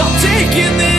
I'm taking this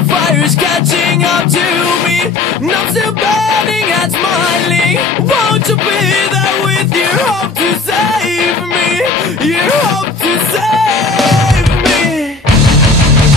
The fire's catching up to me. And I'm still burning and smiling. Won't you be there with your hope to save me? Your hope to save me.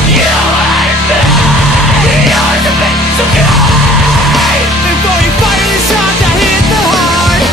You and me the bit fire hit the heart.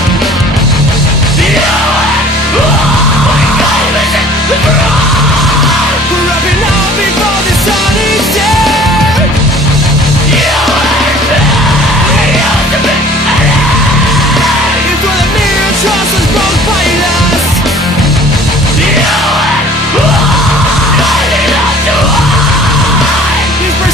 You and